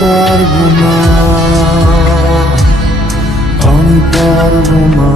পারব না আমি পারব না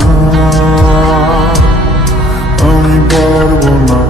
আমি পারব না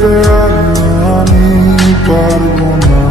যেতে আর আমি পারব না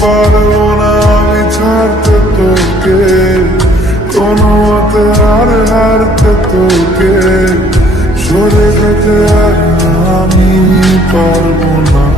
পারব না আমি ছাড়তে তোকে কোনো মতে আর হারতে তোকে সরে যেতে আর আমি পারব না।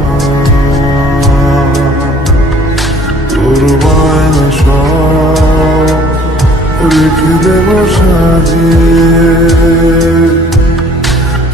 রেখে দেব সাজিয়ে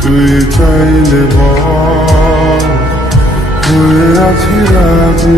তুই চাইলে বল হয়ে আছি রাজি।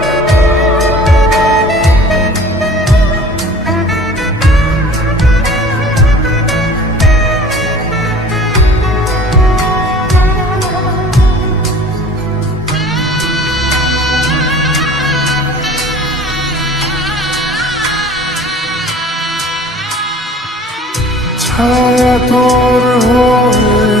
ছায়া তোর হয়ে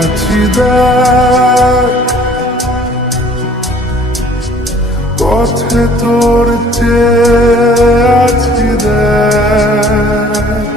আছি পথে তোর চেয়ে আছি দেখ।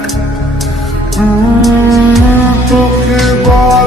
তোকে বল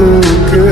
তোকে,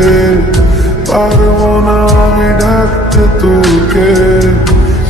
পারব না আমি ঢাকতে তোকে।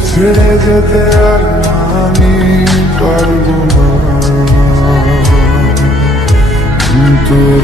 ছেড়ে যেতে আর আমি পারব না। তোর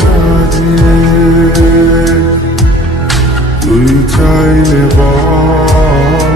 সাজিয়ে। তুই চাইলে বল,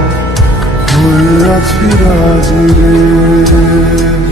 হয়ে আছি রাজি রে।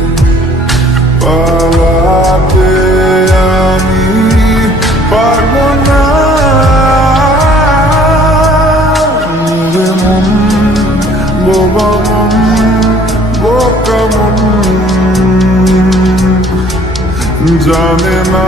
জানে না,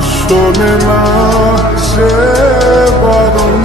শোনে না সে বারণ।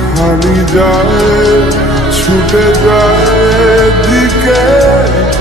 খালি যায়, ছুটে যায় দিকে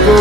তো।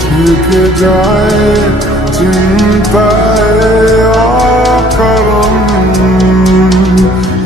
থেকে যায় চিন্তায় অকারণ।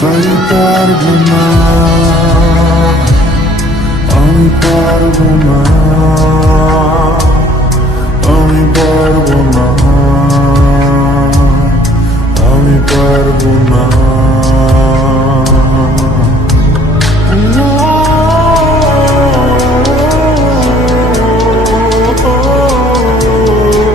তাই পারব না। পারব না। আমি পারব না।